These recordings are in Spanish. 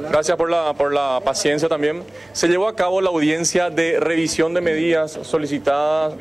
Gracias por la, por la paciencia también. Se llevó a cabo la audiencia de revisión de medidas solicitadas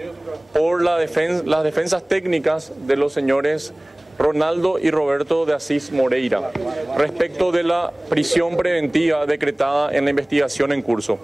por la las defensas técnicas de los señores Ronaldo y Roberto de Asís Moreira respecto de la prisión preventiva decretada en la investigación en curso.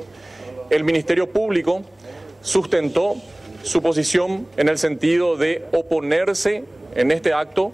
El Ministerio Público sustentó su posición en el sentido de oponerse en este acto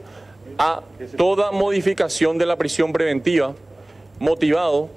a toda modificación de la prisión preventiva motivado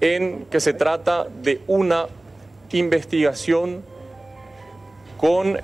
en que se trata de una investigación con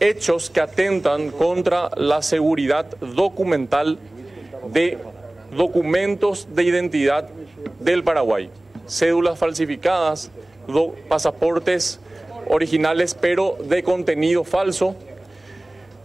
hechos que atentan contra la seguridad documental de documentos de identidad del Paraguay, cédulas falsificadas, pasaportes originales pero de contenido falso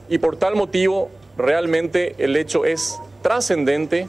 y por tal motivo realmente el hecho es trascendente.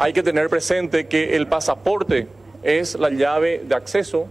Hay que tener presente que el pasaporte es la llave de acceso,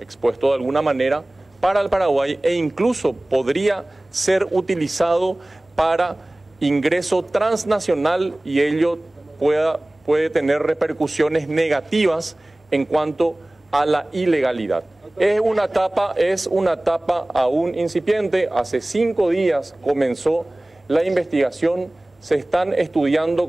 expuesto de alguna manera, para el Paraguay e incluso podría ser utilizado para ingreso transnacional y ello pueda, puede tener repercusiones negativas en cuanto a la ilegalidad. Es una etapa, es una etapa aún incipiente. Hace cinco días comenzó la investigación. Se están estudiando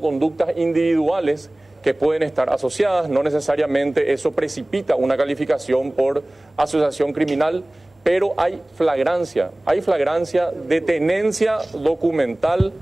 conductas individuales que pueden estar asociadas. No necesariamente eso precipita una calificación por asociación criminal, pero hay flagrancia, hay flagrancia de tenencia documental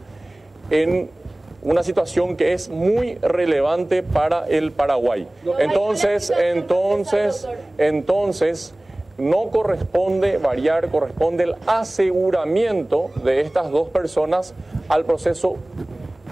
en una situación que es muy relevante para el Paraguay. Entonces, entonces, entonces, no corresponde variar, corresponde el aseguramiento de estas dos personas al proceso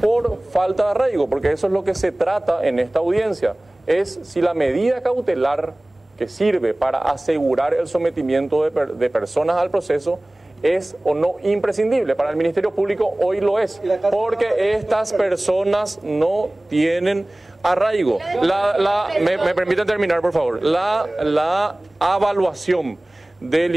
por falta de arraigo, porque eso es lo que se trata en esta audiencia, es si la medida cautelar que sirve para asegurar el sometimiento de, per- de personas al proceso es o no imprescindible. Para el Ministerio Público hoy lo es, porque estas personas no tienen arraigo. La, me permiten terminar, por favor. La, la evaluación del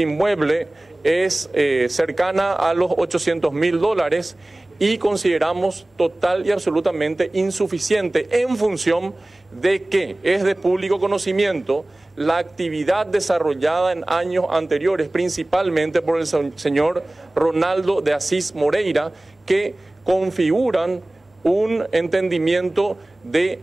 inmueble es eh, cercana a los 800 mil dólares y consideramos total y absolutamente insuficiente en función de que es de público conocimiento la actividad desarrollada en años anteriores, principalmente por el se- señor Ronaldo de Asís Moreira, que configuran un entendimiento de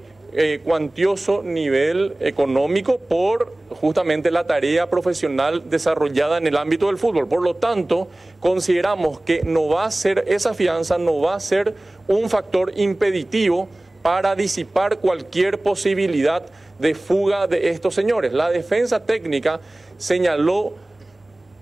eh, cuantioso nivel económico por justamente la tarea profesional desarrollada en el ámbito del fútbol. Por lo tanto, consideramos que no va a ser esa fianza, no va a ser un factor impeditivo para disipar cualquier posibilidad de fuga de estos señores. La defensa técnica señaló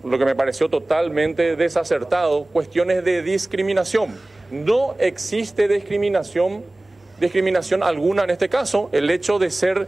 lo que me pareció totalmente desacertado, cuestiones de discriminación. No existe discriminación, discriminación alguna en este caso. El hecho de ser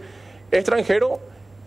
extranjero,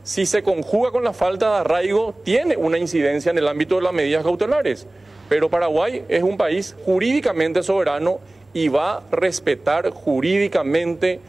si se conjuga con la falta de arraigo, tiene una incidencia en el ámbito de las medidas cautelares. Pero Paraguay es un país jurídicamente soberano y va a respetar jurídicamente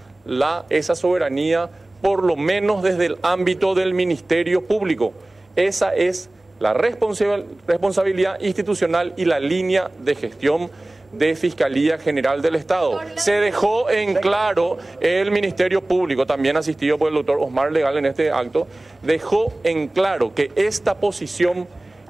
esa soberanía, por lo menos desde el ámbito del Ministerio Público. Esa es la responsa- responsabilidad institucional y la línea de gestión de Fiscalía General del Estado. Se dejó en claro el Ministerio Público, también asistido por el doctor Osmar Legal en este acto, dejó en claro que esta posición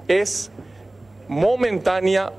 es momentánea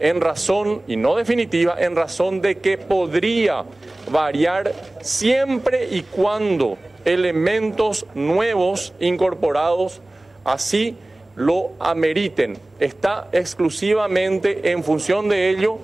en razón, y no definitiva, en razón de que podría variar siempre y cuando elementos nuevos incorporados así lo ameriten. Está exclusivamente en función de ello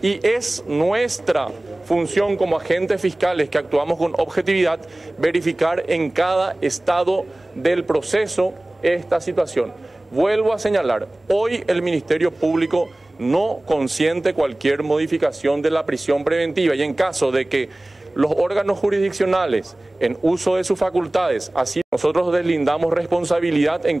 y es nuestra función como agentes fiscales que actuamos con objetividad verificar en cada estado del proceso esta situación. Vuelvo a señalar, hoy el Ministerio Público no consiente cualquier modificación de la prisión preventiva y en caso de que los órganos jurisdiccionales en uso de sus facultades, así nosotros deslindamos responsabilidad en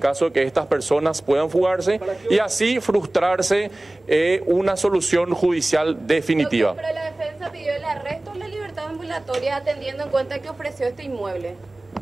caso de que estas personas puedan fugarse y así frustrarse eh, una solución judicial definitiva. Pero la defensa pidió el arresto o la libertad ambulatoria atendiendo en cuenta que ofreció este inmueble.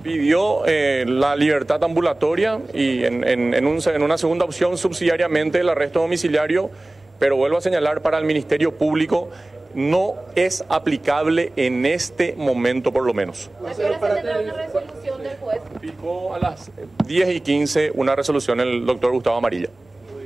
Pidió eh, la libertad ambulatoria y en, en- en un- en una segunda opción subsidiariamente el arresto domiciliario, pero vuelvo a señalar para el Ministerio Público no es aplicable en este momento por lo menos. ¿A qué hora se tendrá una resolución del Publicó a las 10 y 15 una resolución el doctor Gustavo Amarilla.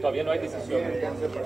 Todavía no hay decisión.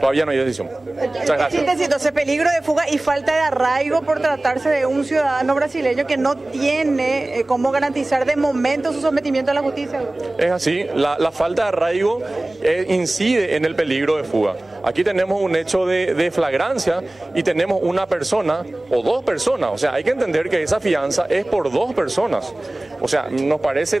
Todavía no hay decisión. Muchas gracias. Síntesis, entonces peligro de fuga y falta de arraigo por tratarse de un ciudadano brasileño que no tiene eh, cómo garantizar de momento su sometimiento a la justicia. Es así, la, la falta de arraigo eh, incide en el peligro de fuga. Aquí tenemos un hecho de, de flagrancia y tenemos una persona o dos personas. O sea, hay que entender que esa fianza es por dos personas. O sea, nos parece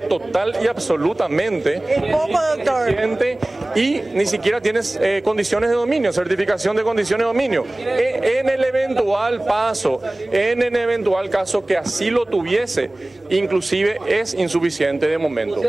total y absolutamente poco, doctor. suficiente y ni siquiera tienes eh, condiciones de dominio, certificación de condiciones de dominio. E- en el eventual paso, en el eventual caso que así lo tuviese, inclusive es insuficiente de momento.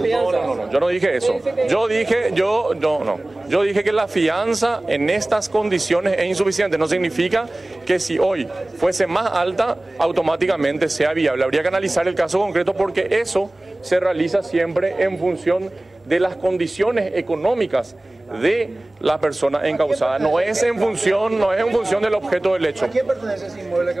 fianza. No, no, no, yo no dije eso. Yo dije, yo, no, no. Yo dije que la fianza en estas condiciones es insuficiente. No significa que si hoy fuese más alta, automáticamente sea viable. Habría que analizar el caso concreto porque eso se realiza siempre en función de las condiciones económicas de la persona encausada. No es en función, no es en función del objeto del hecho. ¿A quién pertenece ese inmueble que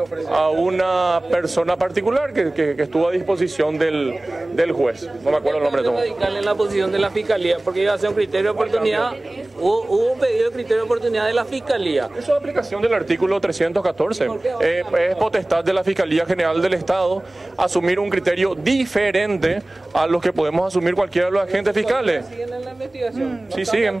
ofrece? A una persona particular que, que- que estuvo a disposición del, del juez. No me acuerdo el nombre de todo. radical en la posición de la fiscalía, porque iba a ser un criterio de oportunidad. Hubo, hubo un pedido de criterio de oportunidad de la fiscalía. Eso es aplicación del artículo 314. Eh, es potestad de la Fiscalía General del Estado asumir un criterio diferente a los que podemos asumir cualquiera de los agentes fiscales. ¿Siguen en la investigación? ¿No Sí, de siguen,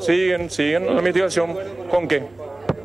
siguen, siguen en la investigación. ¿Con qué?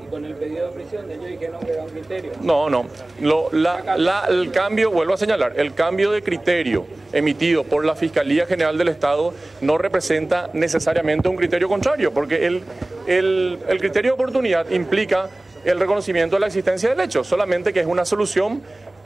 Y con el pedido de prisión, ellos dijeron que era un criterio. No, no. Lo- la- la- el cambio, vuelvo a señalar, el cambio de criterio emitido por la Fiscalía General del Estado no representa necesariamente un criterio contrario, porque el, el- el criterio de oportunidad implica el reconocimiento de la existencia del hecho, solamente que es una solución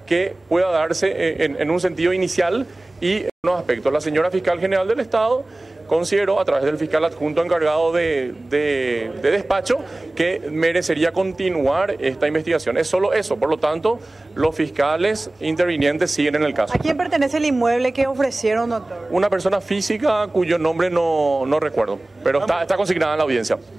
que pueda darse eh, en, en un sentido inicial y en unos aspectos. La señora Fiscal General del Estado consideró, a través del fiscal adjunto encargado de, de- de despacho, que merecería continuar esta investigación. Es solo eso, por lo tanto, los fiscales intervinientes siguen en el caso. ¿A quién pertenece el inmueble que ofrecieron, doctor? Una persona física cuyo nombre no, no recuerdo, pero está, está consignada en la audiencia.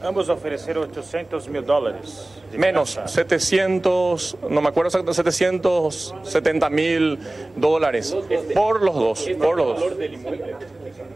Ambos ofreceram 800 mil dólares. Menos, fianza. 700, no me acuerdo exacto, 770 mil dólares por los dos, por los dos.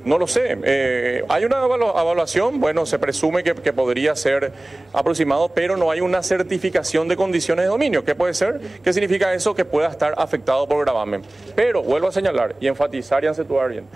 No lo sé. Eh, hay una evalu- evaluación, bueno, se presume que, que podría ser aproximado, pero no hay una certificación de condiciones de dominio. ¿Qué puede ser? ¿Qué significa eso? Que pueda estar afectado por gravamen. Pero vuelvo a señalar y enfatizar y acentuar bien.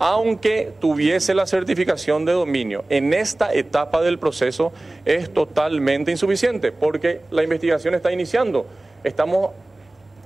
Aunque tuviese la certificación de dominio, en esta etapa del proceso es totalmente insuficiente porque la investigación está iniciando. Estamos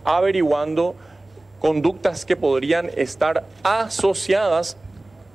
averiguando conductas que podrían estar asociadas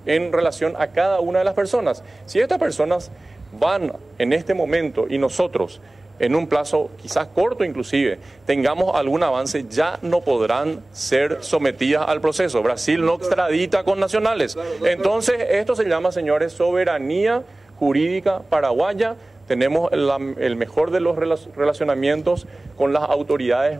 en relación a cada una de las personas. Si estas personas van en este momento y nosotros en un plazo quizás corto inclusive tengamos algún avance, ya no podrán ser sometidas al proceso. Brasil no extradita con nacionales. Entonces, esto se llama, señores, soberanía jurídica paraguaya. Tenemos el mejor de los rela- relacionamientos con las autoridades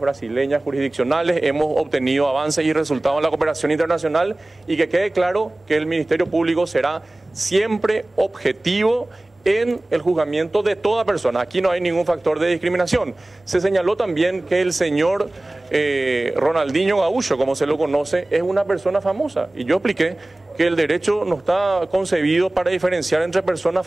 brasileñas jurisdiccionales. Hemos obtenido avances y resultados en la cooperación internacional y que quede claro que el Ministerio Público será siempre objetivo en el juzgamiento de toda persona. Aquí no hay ningún factor de discriminación. Se señaló también que el señor eh, Ronaldinho Gaúcho, como se lo conoce, es una persona famosa. Y yo expliqué que el derecho no está concebido para diferenciar entre personas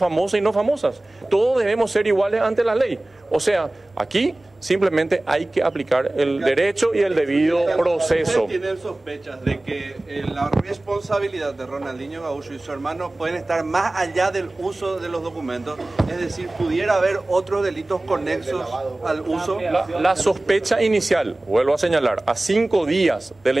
famosas y no famosas. Todos debemos ser iguales ante la ley. O sea, aquí simplemente hay que aplicar el derecho y el debido proceso. ¿Ustedes tienen sospechas de que eh, la responsabilidad de Ronaldinho Gaúcho y su hermano pueden estar más allá del uso de los documentos? Es decir, pudiera haber otros delitos conexos al uso. La, la sospecha inicial, vuelvo a señalar, a cinco días de la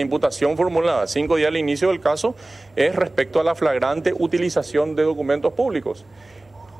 imputación formulada, cinco días al inicio del caso, es respecto a la flagrante utilización de documentos públicos.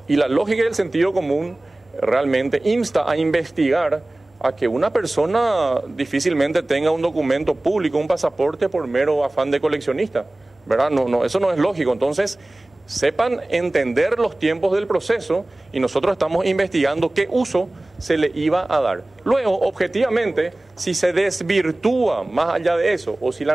Y la lógica y el sentido común realmente insta a investigar a que una persona difícilmente tenga un documento público, un pasaporte por mero afán de coleccionista. ¿Verdad? No, no, eso no es lógico. Entonces, sepan entender los tiempos del proceso y nosotros estamos investigando qué uso se le iba a dar. Luego, objetivamente, si se desvirtúa más allá de eso o si la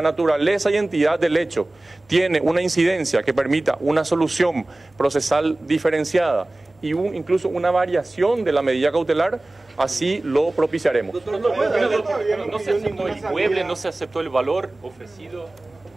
naturaleza y entidad del hecho tiene una incidencia que permita una solución procesal diferenciada y un, incluso una variación de la medida cautelar, así lo propiciaremos. No, no, no, no se aceptó el mueble, no se aceptó el valor ofrecido.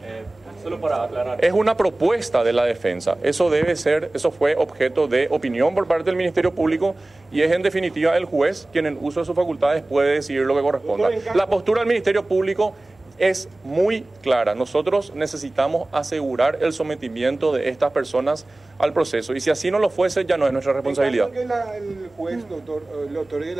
eh, solo para aclarar. Es una propuesta de la defensa. Eso debe ser, eso fue objeto de opinión por parte del Ministerio Público y es en definitiva el juez quien en uso de sus facultades puede decidir lo que corresponda. La postura del Ministerio Público es muy clara. Nosotros necesitamos asegurar el sometimiento de estas personas al proceso y si así no lo fuese ya no es nuestra responsabilidad. En caso que la- el juez doctor, eh, le otorgue el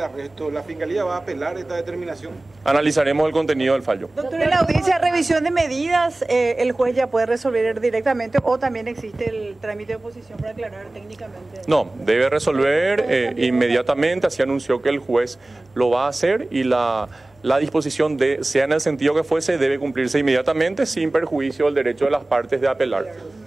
arresto, ¿la fiscalía va a apelar esta determinación? Analizaremos el contenido del fallo. Doctor, en la audiencia de revisión de medidas, eh, el juez ya puede resolver directamente o también existe el trámite de oposición para aclarar técnicamente. No, debe resolver eh, inmediatamente, así anunció que el juez lo va a hacer y la, la disposición de, sea en el sentido que fuese, debe cumplirse inmediatamente sin perjuicio del derecho de las partes de apelar.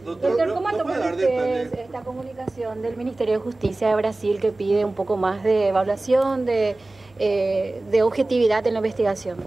Doctor, ¿cómo ¿no puede toman dar ustedes detalle? esta comunicación del Ministerio de Justicia de Brasil que pide un poco más de evaluación, de, eh, de objetividad en la investigación?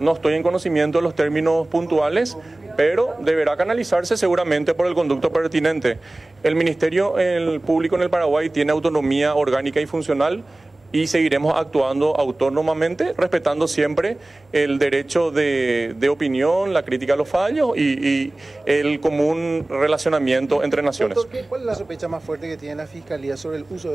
No estoy en conocimiento de los términos puntuales, pero deberá canalizarse seguramente por el conducto pertinente. El Ministerio el Público en el Paraguay tiene autonomía orgánica y funcional y seguiremos actuando autónomamente, respetando siempre el derecho de, de opinión, la crítica a los fallos y, y el común relacionamiento entre naciones. Doctor, ¿qué- ¿cuál es la sospecha más fuerte que tiene la Fiscalía sobre el uso de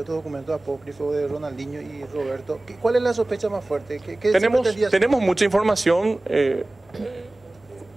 estos documentos apócrifos de Ronaldinho y Roberto? ¿Qué- ¿Cuál es la sospecha más fuerte? ¿Qué, qué Tenemos, tenemos mucha información, eh,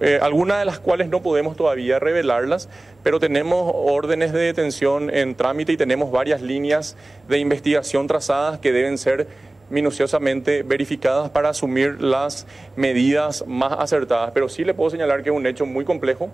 eh, algunas de las cuales no podemos todavía revelarlas, pero tenemos órdenes de detención en trámite y tenemos varias líneas de investigación trazadas que deben ser minuciosamente verificadas para asumir las medidas más acertadas. Pero sí le puedo señalar que es un hecho muy complejo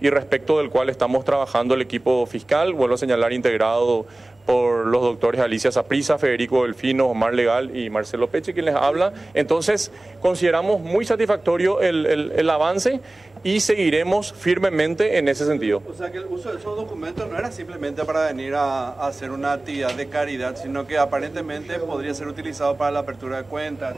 y respecto del cual estamos trabajando el equipo fiscal, vuelvo a señalar, integrado por los doctores Alicia Saprisa, Federico Delfino, Omar Legal y Marcelo Peche, quien les habla. Entonces, consideramos muy satisfactorio el, el- avance y seguiremos firmemente en ese sentido. O sea que el uso de esos documentos no era simplemente para venir a, a hacer una actividad de caridad, sino que aparentemente podría ser utilizado para la apertura de cuentas,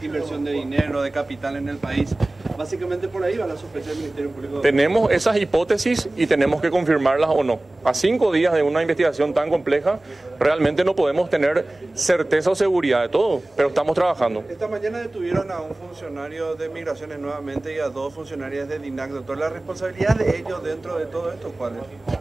inversión de dinero, de capital en el país. Básicamente por ahí va la sospecha del Ministerio Público. Tenemos esas hipótesis y tenemos que confirmarlas o no. A cinco días de una investigación tan compleja, realmente no podemos tener certeza o seguridad de todo, pero estamos trabajando. Esta mañana detuvieron a un funcionario de migraciones nuevamente y a dos funcionarias de DINAC. Doctor, ¿la responsabilidad de ellos dentro de todo esto cuál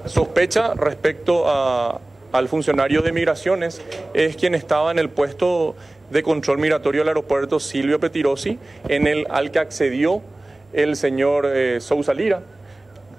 es? Sospecha respecto a- al funcionario de migraciones es quien estaba en el puesto de control migratorio del aeropuerto Silvio Petirosi, en el al que accedió el señor eh, Sousa Lira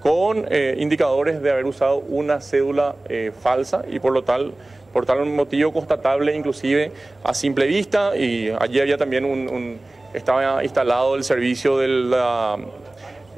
con eh, indicadores de haber usado una cédula eh, falsa y por lo tal por tal motivo constatable inclusive a simple vista y allí había también un, un- estaba instalado el servicio de la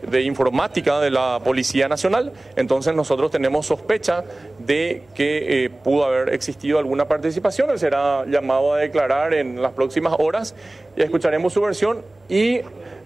de informática de la Policía Nacional. Entonces nosotros tenemos sospecha de que eh, pudo haber existido alguna participación. Él será llamado a declarar en las próximas horas y escucharemos su versión y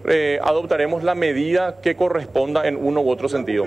eh, adoptaremos la medida que corresponda en uno u otro sentido.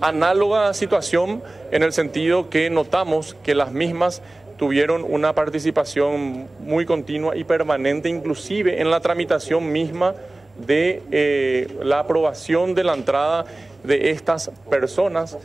Análoga situación en el sentido que notamos que las mismas tuvieron una participación muy continua y permanente, inclusive en la tramitación misma de eh, la aprobación de la entrada de estas personas.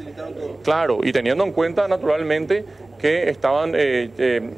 Claro, y teniendo en cuenta naturalmente que estaban eh, eh,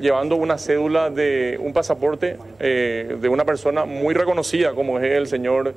llevando una cédula de un pasaporte eh, de una persona muy reconocida como es el señor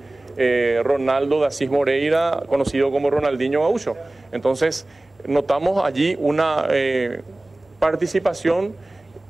Ronaldo de Asís Moreira, conocido como Ronaldinho Gaucho. Entonces, notamos allí una participación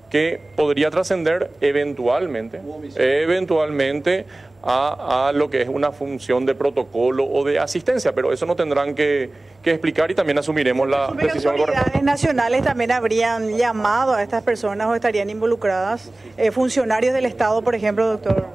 que podría trascender eventualmente, eventualmente a, a lo que es una función de protocolo o de asistencia, pero eso no tendrán que, que explicar y también asumiremos la Pero decisión corresponde. autoridades nacionales también habrían llamado a estas personas o estarían involucradas, eh, funcionarios del Estado, por ejemplo, doctor.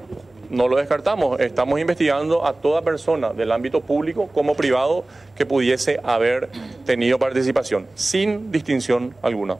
No lo descartamos. Estamos investigando a toda persona del ámbito público como privado que pudiese haber tenido participación, sin distinción alguna.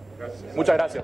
Muchas gracias.